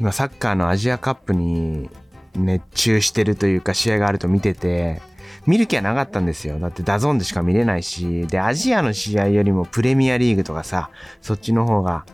今サッカーのアジアカップに熱中してるというか試合があると見てて、見る気はなかったんですよ。だって DAZN でしか見れないし、で、アジアの試合よりもプレミアリーグとかさ、そっちの方が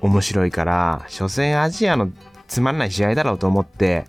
面白いから、所詮アジアのつまんない試合だろうと思って、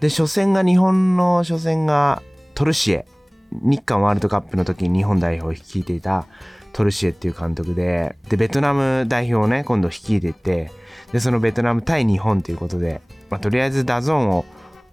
で、初戦が日本の初戦がトルシエ。日韓ワールドカップの時に日本代表を率いていたトルシエっていう監督で、で、ベトナム代表をね、今度率いてて、で、そのベトナム対日本ということで、まあ、とりあえず DAZN を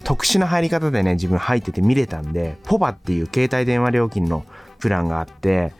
特殊な入り方でね、自分入ってて見れたんで、 povo っていう携帯電話料金のプランがあって、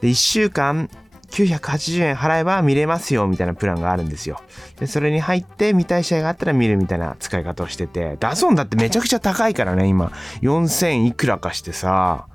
で、1週間980円払えば見れますよみたいなプランがあるんですよ。で、それに入って見たい試合があったら見るみたいな使い方をしてて、 DAZN だってめちゃくちゃ高いからね、今。4000いくらかしてさ。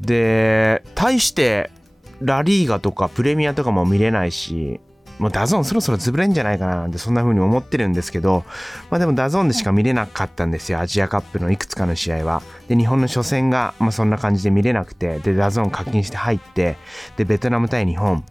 で、対して、ラリーガとかプレミアとかも見れないし、もう DAZN そろそろ潰れんじゃないかななんてそんな風に思ってるんですけど、まあでも DAZN でしか見れなかったんですよ。アジアカップのいくつかの試合は。で、日本の初戦が、まあそんな感じで見れなくて、で、 DAZN 課金して入って、で、ベトナム対日本。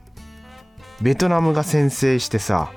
ベトナムが先制してさ、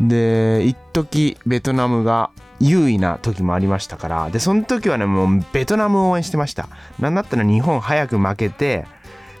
で、一時ベトナムが優位な時もありましたから、で、その時はね、もうベトナムを応援してました。なんだったら日本早く負けて、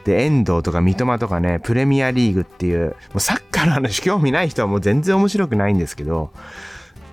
で、遠藤とか三笘とかね、プレミアリーグっていう、もうサッカーの話興味ない人はもう全然面白くないんですけど、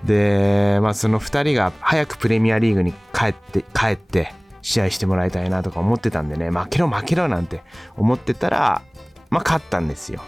で、まあその2人が早くプレミアリーグに帰って、帰って試合してもらいたいなとか思ってたんでね、負けろ負けろなんて思ってたら、まあ勝ったんですよ。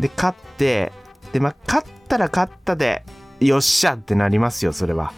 で、勝って、で、まあ勝ったら勝ったで、よっしゃってなりますよ、それは。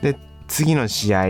で、次の試合、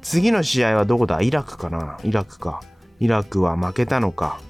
次の試合はどこだ？イラクかな？イラクか。イラクは負けたのか。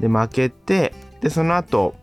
で、負けて、で、その後、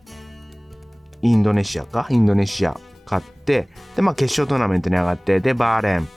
インドネシアか？インドネシア勝って、で、まあ決勝トーナメントに上がって、で、バーレーン。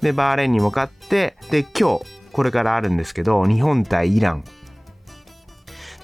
で、バーレーンに向かって、で、今日、これからあるんですけど、日本対イラン。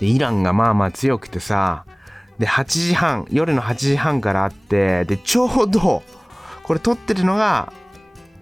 で、イランがまあまあ強くてさ、で、8時半、夜の8時半からあって、で、ちょうど、これ撮ってるのが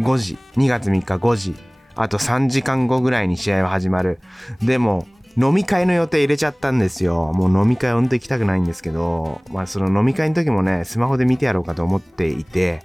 5時、2月3日5時あと3時間後ぐらいに試合は始まる。でも、飲み会の予定入れちゃったんですよ。もう飲み会ほんと行きたくないんですけど、まあその飲み会の時もね、スマホで見てやろうかと思っていて、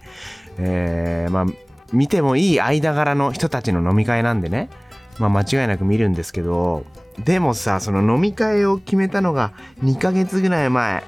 えー、まあ見てもいい間柄の人たちの飲み会なんでね、まあ間違いなく見るんですけど、でもさ、その飲み会を決めたのが2ヶ月ぐらい前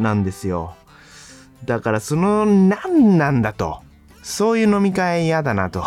なんですよ。だからその何なんだと。そういう飲み会嫌だなと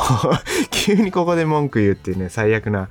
急にここで文句言うっていうね、最悪な。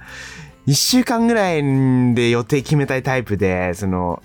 一週間ぐらいで予定決めたいタイプで、その、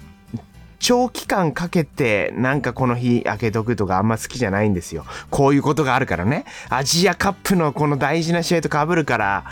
長期間かけてなんかこの日開けとくとかあんま好きじゃないんですよ。こういうことがあるからね。アジアカップのこの大事な試合と被るから、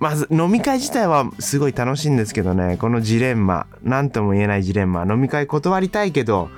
まず飲み会自体はすごい楽しいんですけどね、このジレンマ、なんとも言えないジレンマ、飲み会断りたいけど、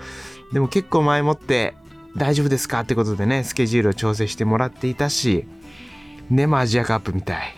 でも結構前もって大丈夫ですかってことでね、スケジュールを調整してもらっていたし、でもアジアカップ見たい。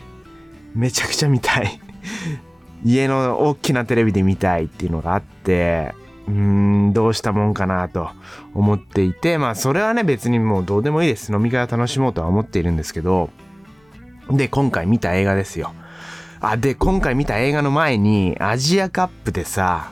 めちゃくちゃ見たい。家の大きなテレビで見たいっていうのがあって、うーん、どうしたもんかなと思っていて、まあそれはね別にもうどうでもいいです。飲み会を楽しもうとは思っているんですけど、で、今回見た映画ですよ。あ、で、今回見た映画の前に、アジアカップでさ、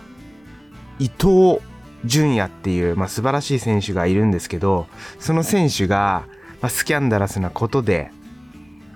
伊藤純也っていう、まあ、素晴らしい選手がいるんですけど、その選手が、まあ、スキャンダラスなことで、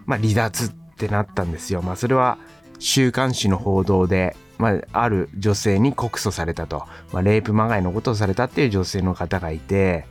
まあ、離脱ってなったんですよ。まあ、それは週刊誌の報道で、まあ、ある女性に告訴されたと。まあ、レイプまがいのことをされたっていう女性の方がいて、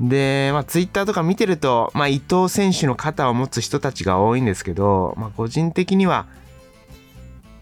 で、まあ、ツイッターとか見てると、まあ、伊藤選手の肩を持つ人たちが多いんですけど、まあ、個人的には、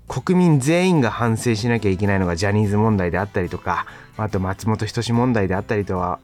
国民全員が反省しなきゃいけないのがジャニーズ問題であったりとか、あと松本人志問題であったりとは、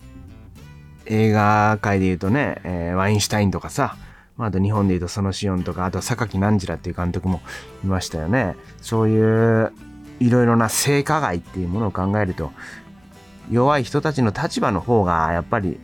映画界で言うとね、えー、ワインシュタインとかさ、まあ、あと日本で言うとそのシオンとか、あと榊汝らっていう監督もいましたよね。そういういろいろな性加害っていうものを考えると、弱い人たちの立場の方がやっぱり、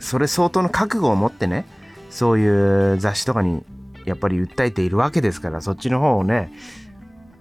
それ相当の覚悟を持ってね、そういう雑誌とかにやっぱり訴えているわけですから、そっちの方をね、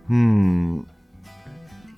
うん、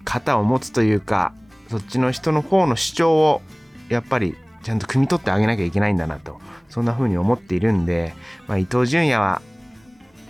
肩を持つというか、そっちの人の方の主張をやっぱりちゃんと汲み取ってあげなきゃいけないんだなとそんな風に思っているんで、まあ、伊東純也は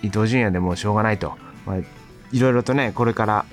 伊東純也でもしょうがないと、まあ、いろいろとねこれから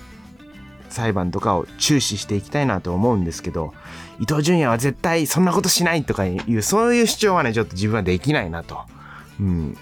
裁判とかを注視していきたいなと思うんですけど伊東純也は絶対そんなことしないとかいうそういう主張はねちょっと自分はできないなと、うん、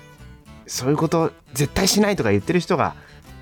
そういうこと絶対しないとか言ってる人が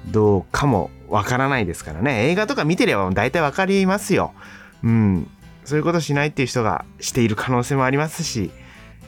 どうかもわからないですからね。映画とか見てれば大体わかりますよ、うん、そういうことしないっていう人がしている可能性もありますし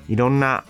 いろんな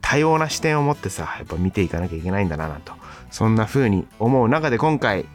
多様な視点を持ってさやっぱ見ていかなきゃいけないんだなとそんな風に思う中で今回、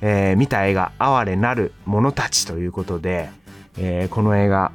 えー、見た映画「哀れなる者たち」ということで、えー、この映画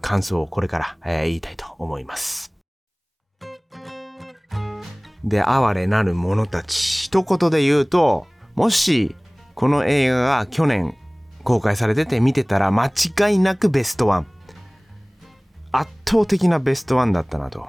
感想をこれから、えー、言いたいと思います。で、哀れなる者たち。一言で言うと、もし、この映画が去年公開されてて見てたら間違いなくベストワン。圧倒的なベストワンだったなと。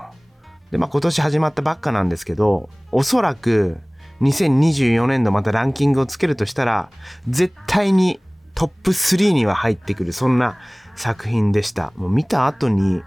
で、まあ今年始まったばっかなんですけど、おそらく2024年度またランキングをつけるとしたら、絶対にトップ3には入ってくる、そんな作品でした。もう見た後に、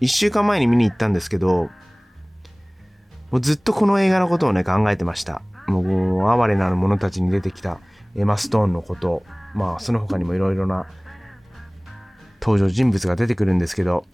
1週間前に見に行ったんですけど、もうずっとこの映画のことをね、考えてました。もう、哀れなる者たちに出てきたエマ・ストーンのこと、まあ、その他にもいろいろな登場人物が出てくるんですけど、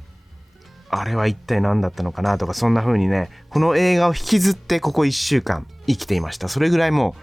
あれは一体何だったのかなとか、そんな風にね、この映画を引きずってここ1週間生きていました。それぐらいも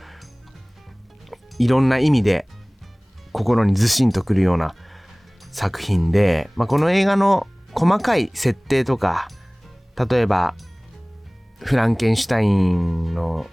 う、いろんな意味で心にずしんとくるような作品で、まあ、この映画の細かい設定とか、例えば、フランケンシュタインの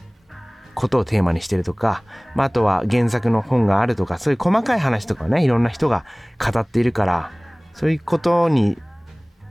ことをテーマにしてるとか、まあ、あとは原作の本があるとか、そういう細かい話とかね、いろんな人が語っているから、そういうことに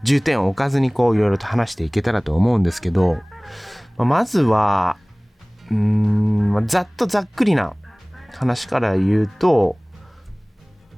重点を置かずにこういろいろと話していけたらと思うんですけど、まあ、まずは、うーん、ざっとざっくりな話から言うと、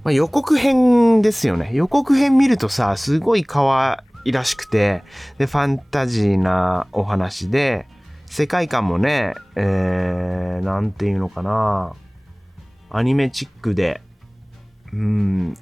まあ、予告編ですよね。予告編見るとさ、すごい可愛らしくて、で、ファンタジーなお話で、世界観もね、えー、なんていうのかな、アニメチックで、うん、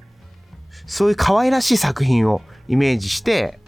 そういう可愛らしい作品をイメージして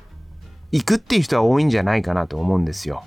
行くっていう人は多いんじゃないかなと思うんですよ。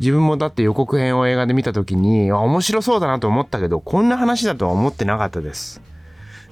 自分もだって予告編を映画で見た時に、面白そうだなと思ったけど、こんな話だとは思ってなかったです。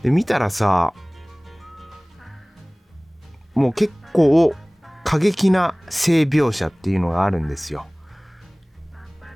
で、見たらさ、もう結構過激な性描写っていうのがあるんですよ。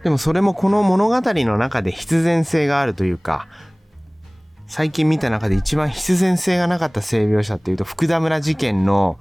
でもそれもこの物語の中で必然性があるというか、最近見た中で一番必然性がなかった性描写っていうと、福田村事件の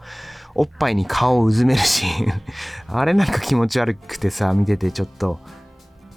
おっぱいに顔をうずめるシーン あれなんか気持ち悪くてさ、見ててちょっと、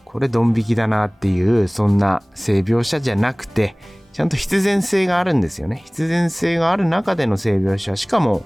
これドン引きだなっていう、そんな性描写じゃなくて、ちゃんと必然性があるんですよね。必然性がある中での性描写。しかも、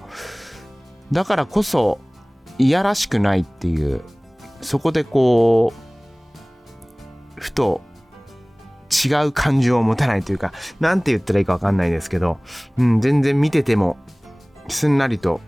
だからこそ、いやらしくないっていう、そこでこう、ふと違う感情を持たないというか、なんて言ったらいいかわかんないですけど、うん、全然見てても、すんなりと、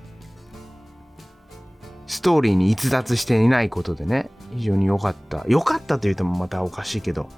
ストーリーに逸脱していないことでね、非常に良かった。良かったと言うともまたおかしいけど、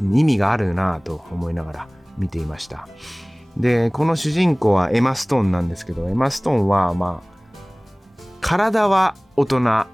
意味があるなぁと思いながら見ていました。で、この主人公はエマ・ストーンなんですけど、エマ・ストーンは、まあ、体は大人、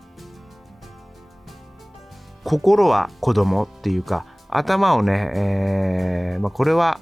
心は子供っていうか、頭をね、えー、まあ、これは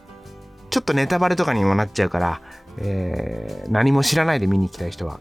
ちょっとネタバレとかにもなっちゃうから、えー、何も知らないで見に行きたい人は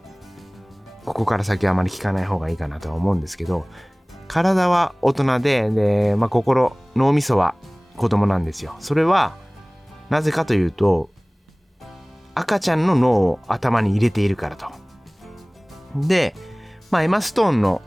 ここから先はあまり聞かない方がいいかなとは思うんですけど体は大人でで、まあ、心脳みそは子供なんですよ。それはなぜかというと赤ちゃんの脳を頭に入れているからと。で、まあ、エマ・ストーンの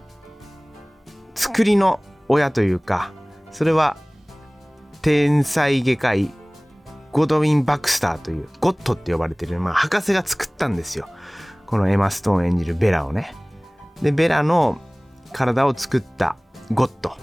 作りの親というかそれは天才外科医ゴドウィン・バクスターというゴッドって呼ばれてる、まあ、博士が作ったんですよ。このエマ・ストーン演じるベラをね。でベラの体を作ったゴッド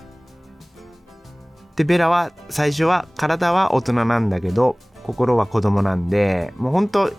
でベラは最初は体は大人なんだけど心は子供なんでもうほんと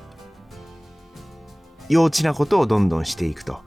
幼稚なことをどんどんしていくと。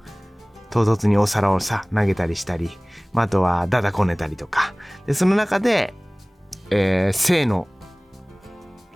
唐突にお皿をさ投げたりしたり、まあ、あとはダダこねたりとかでその中でえー、性の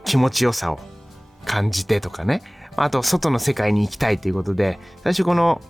気持ちよさを感じてとかねあと外の世界に行きたいということで最初この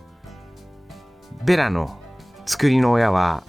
ベラの作りの親は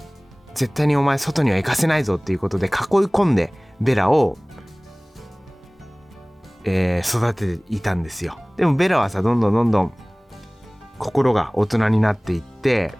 絶対にお前外には行かせないぞっていうことで囲い込んでベラをえー、育てていたんですよ。でもベラはさ、どんどんどんどん心が大人になっていって、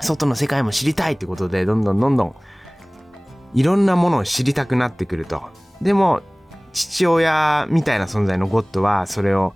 外の世界も知りたいってことで、どんどんどんどんいろんなものを知りたくなってくると。でも、父親みたいな存在のゴッドはそれを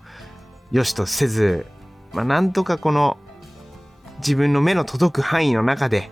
良しとせず、まあ、なんとかこの自分の目の届く範囲の中で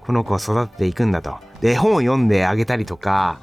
この子を育てていくんだと。で、絵本を読んであげたりとか、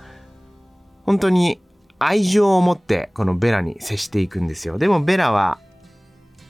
本当に愛情を持ってこのベラに接していくんですよ。でもベラは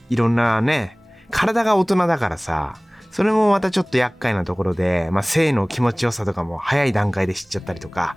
いろんなね、体が大人だからさ、それもまたちょっと厄介なところで、まあ、性の気持ちよさとかも早い段階で知っちゃったりとか、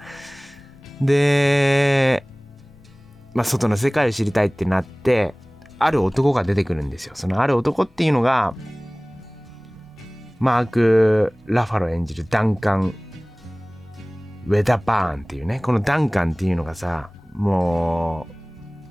で、まあ、外の世界を知りたいってなって、ある男が出てくるんですよ。そのある男っていうのが、マーク・ラファロ演じるダンカン・ウェダバーンっていうね、このダンカンっていうのがさ、も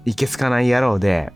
う、いけすかない野郎で、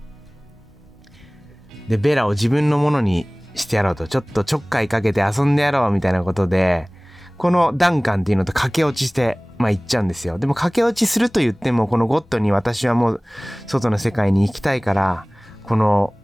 で、ベラを自分のものにしてやろうと、ちょっとちょっかいかけて遊んでやろうみたいなことで、このダンカンっていうのと駆け落ちして、まあ行っちゃうんですよ。でも駆け落ちすると言っても、このゴッドに私はもう外の世界に行きたいから、この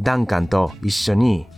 ダンカンと一緒に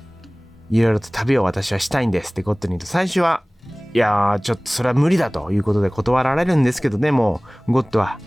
いろいろと旅を私はしたいんですってゴッドに言うと、最初は、いやー、ちょっとそれは無理だということで断られるんですけど、でも、ゴッドは、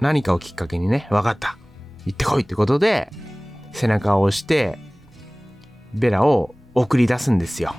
何かをきっかけにね、分かった。行ってこいってことで、背中を押して、ベラを送り出すんですよ。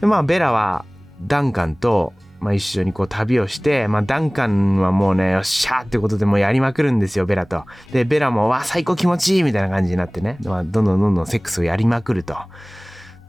でまあ、ベラはダンカンと、まあ、一緒にこう旅をして、まあ、ダンカンはもうね、よっしゃーってことでもうやりまくるんですよ、ベラと。で、ベラも、わ、最高気持ちいいみたいな感じになってね、まあ、どんどんどんどんセックスをやりまくると。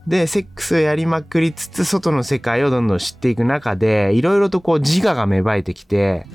で、セックスをやりまくりつつ、外の世界をどんどん知っていく中で、いろいろとこう自我が芽生えてきて、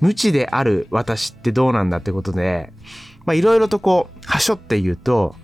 無知である私ってどうなんだってことで、いろいろとこう、はしょって言うと、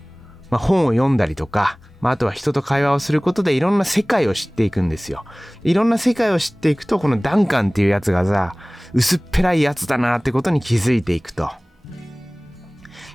まあ本を読んだりとか、まああとは人と会話をすることでいろんな世界を知っていくんですよ。いろんな世界を知っていくと、このダンカンっていうやつがさ、薄っぺらいやつだなってことに気づいていくと。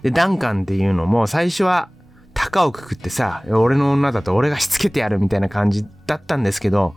で、ダンカンっていうのも最初は高をくくってさ、俺の女だと俺がしつけてやるみたいな感じだったんですけど、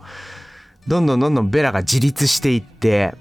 どんどんどんどんベラが自立していって、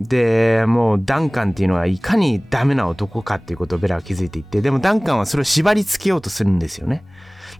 で、もうダンカンっていうのはいかにダメな男かっていうことをベラは気づいていって、でもダンカンはそれを縛り付けようとするんですよね。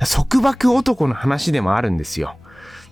束縛男の話でもあるんですよ。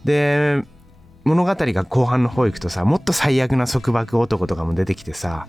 で、物語が後半の方行くとさ、もっと最悪な束縛男とかも出てきてさ、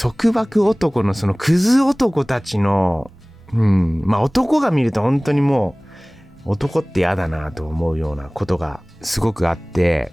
束縛男のそのクズ男たちの、うん、まあ男が見ると本当にもう男って嫌だなと思うようなことがすごくあって、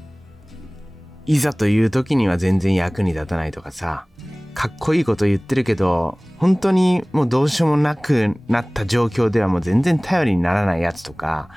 いざという時には全然役に立たないとかさ、かっこいいこと言ってるけど、本当にもうどうしようもなくなった状況ではもう全然頼りにならないやつとか、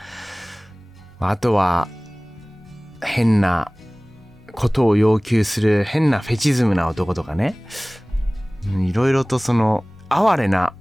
あとは、変なことを要求する変なフェチズムな男とかね、いろいろとその、哀れな、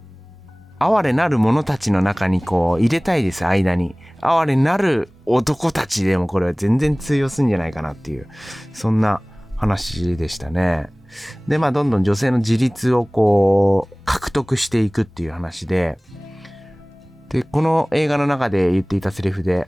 哀れなる者たちの中にこう入れたいです、間に。哀れなる男たちでもこれは全然通用するんじゃないかなっていう、そんな話でしたね。で、まあ、どんどん女性の自立をこう、獲得していくっていう話で、で、この映画の中で言っていたセリフで、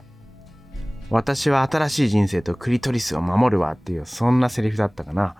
私は新しい人生とクリトリスを守るわっていう、そんなセリフだったかな。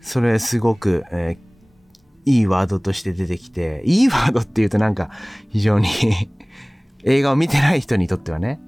それすごく、えー、いいワードとして出てきて、いいワードって言うとなんか非常に 映画を見てない人にとってはね、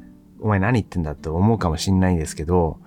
お前何言ってんだと思うかもしんないんですけど、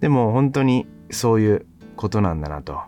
でも本当にそういうことなんだなと。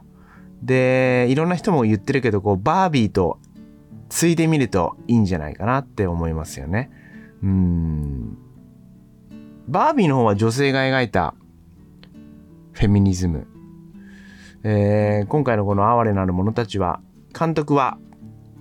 で、いろんな人も言ってるけど、こう、バービーとついでみるといいんじゃないかなって思いますよね。うん。バービーの方は女性が描いたフェミニズム。えー、今回のこの哀れなる者たちは、監督は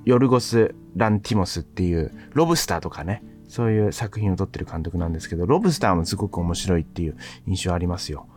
ヨルゴス・ランティモスっていうロブスターとかね、そういう作品を撮ってる監督なんですけど、ロブスターもすごく面白いっていう印象ありますよ。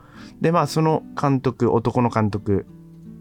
で、まあその監督、男の監督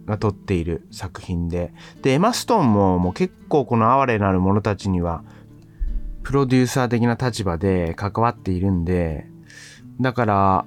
が撮っている作品で、で、エマ・ストーンももう結構この哀れなる者たちには、プロデューサー的な立場で関わっているんで、だから、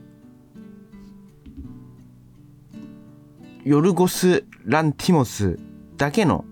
ヨルゴス・ランティモスだけの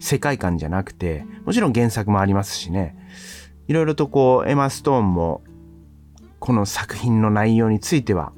世界観じゃなくて、もちろん原作もありますしね、いろいろとこう、エマ・ストーンも、この作品の内容については、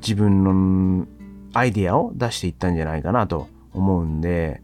自分のアイディアを出していったんじゃないかなと思うんで、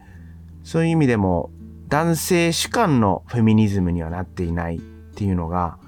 そういう意味でも男性主観のフェミニズムにはなっていないっていうのが、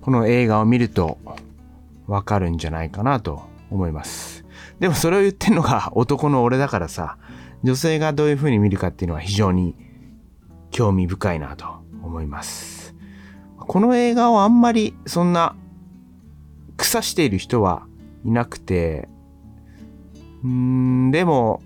この映画を見るとわかるんじゃないかなと思います。でもそれを言ってんのが男の俺だからさ、女性がどういう風に見るかっていうのは非常に興味深いなと思います。この映画をあんまりそんな腐している人はいなくて、うん、でも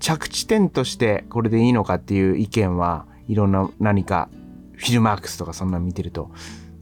着地点としてこれでいいのかっていう意見はいろんな何かフィルマークスとかそんな見てると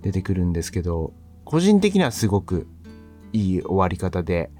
出てくるんですけど、個人的にはすごくいい終わり方で、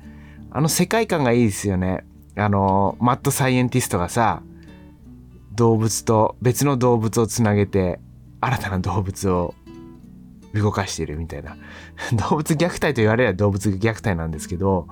あの世界観がいいですよね。あの、マッドサイエンティストがさ、動物と別の動物をつなげて、新たな動物を動かしてるみたいな。動物虐待と言われれば動物虐待なんですけど、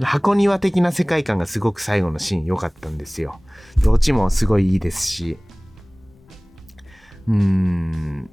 箱庭的な世界観がすごく最後のシーン良かったんですよ。どっちもすごいいいですし。うーん。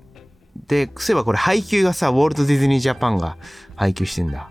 で、そういえばこれ配給がさ、ウォルト・ディズニー・ジャパンが配給してんだ。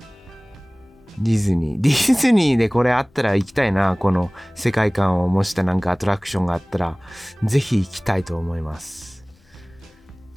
ディズニー。ディズニーでこれあったら行きたいな。この世界観を模したなんかアトラクションがあったら、ぜひ行きたいと思います。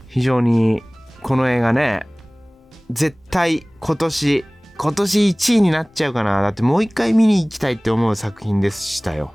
非常に、この映画ね、絶対今年、今年1位になっちゃうかな。だってもう一回見に行きたいって思う作品でしたよ。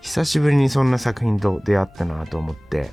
久しぶりにそんな作品と出会ったなと思って、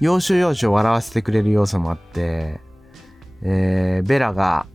要所要所笑わせてくれる要素もあって、えー、ベラが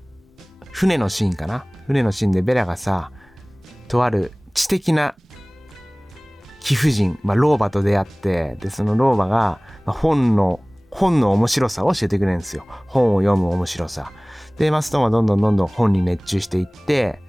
船のシーンかな？船のシーンでベラがさ、とある知的な貴婦人、まあ、老婆と出会って、で、その老婆が、本の、本の面白さを教えてくれるんですよ。本を読む面白さ。で、マストンはどんどんどんどん本に熱中していって、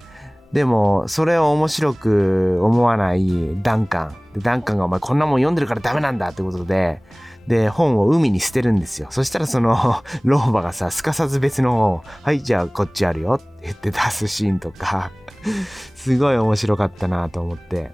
でも、それを面白く思わないダンカン。で、ダンカンがお前こんなもん読んでるからダメなんだってことで、で、本を海に捨てるんですよ。そしたらその 老婆がさ、すかさず別の本を、はい、じゃあこっちあるよって言って出すシーンとか すごい面白かったなと思って。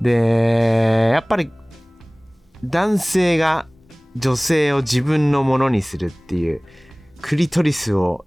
で、やっぱり、男性が女性を自分のものにするっていう、クリトリスを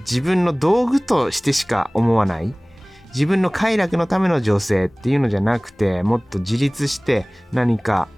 自分の道具としてしか思わない。自分の快楽のための女性っていうのじゃなくて、もっと自立して何か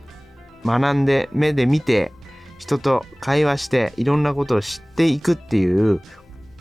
学んで目で見て人と会話していろんなことを知っていくっていう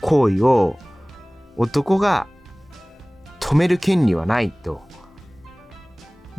行為を男が止める権利はないと。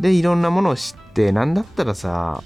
で、いろんなものを知って、なんだったらさ、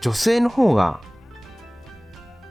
女性の方が、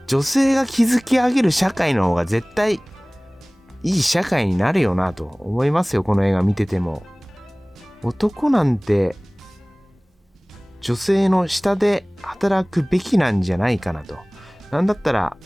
女性が築き上げる社会の方が絶対いい社会になるよなと思いますよ、この映画見てても。男なんて女性の下で働くべきなんじゃないかなと。なんだったら、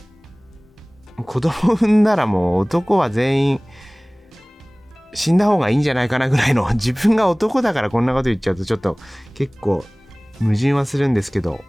子供産んだらもう男は全員死んだ方がいいんじゃないかなぐらいの 自分が男だからこんなこと言っちゃうとちょっと結構矛盾はするんですけど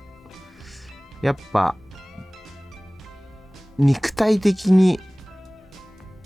やっぱ肉体的に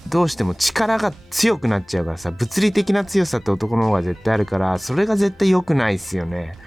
どうしても力が強くなっちゃうからさ物理的な強さって男の方が絶対あるからそれが絶対良くないっすよね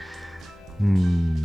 うん。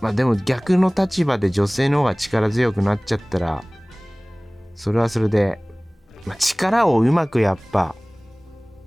まあでも逆の立場で女性の方が力強くなっちゃったらそれはそれで、まあ、力をうまくやっぱ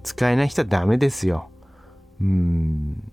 使えない人はダメですよ。うん。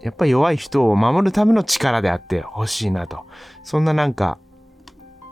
やっぱ弱い人を守るための力であってほしいなと。そんななんか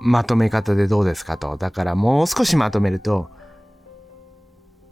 まとめ方でどうですかと。だからもう少しまとめると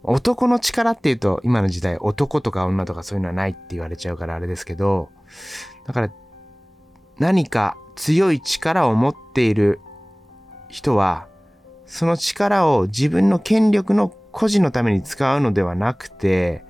男の力っていうと、今の時代男とか女とかそういうのはないって言われちゃうからあれですけど、だから何か強い力を持っている人は、その力を自分の権力の個人のために使うのではなくて、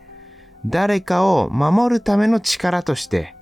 誰かを守るための力として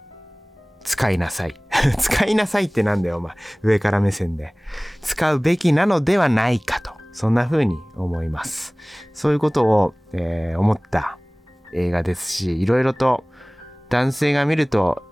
使いなさい。使いなさいってなんだよ、お前。上から目線で。使うべきなのではないかと。そんな風に思います。そういうことを、えー、思った映画ですし、いろいろと男性が見ると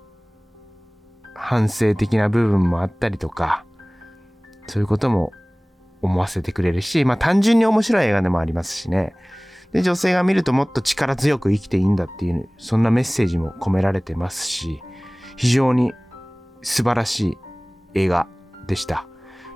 反省的な部分もあったりとか、そういうことも思わせてくれるし、まあ単純に面白い映画でもありますしね。で、女性が見るともっと力強く生きていいんだっていう、そんなメッセージも込められてますし、非常に素晴らしい映画でした。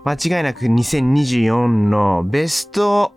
間違いなく2024のベスト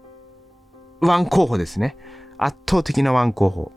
ワン候補ですね。圧倒的なワン候補。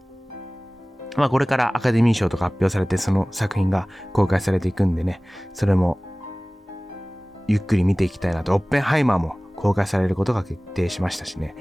まあこれからアカデミー賞とか発表されてその作品が公開されていくんでね、それもゆっくり見ていきたいなと。オッペンハイマーも公開されることが決定しましたしね。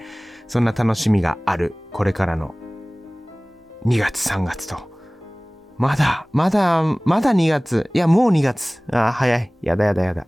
そんな楽しみがあるこれからの2月3月と。まだ、まだ、まだ2月。いや、もう2月。あ、早い。やだやだやだ。